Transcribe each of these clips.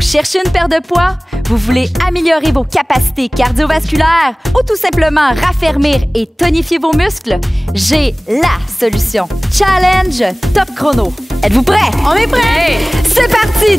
Vous cherchez une perte de poids? Vous voulez améliorer vos capacités cardiovasculaires ou tout simplement raffermir et tonifier vos muscles? J'ai la solution. Challenge Top Chrono. Êtes-vous prêts? On est prêts! C'est parti!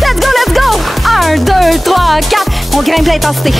Let's go, let's go! 1, 2, 3, 4. On grimpe l'intensité.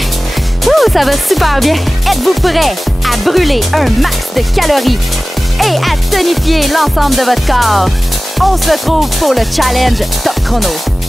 Ouh, ça va super bien. Êtes-vous prêts à brûler un max de calories et à tonifier l'ensemble de votre corps? On se retrouve pour le challenge Top Chrono.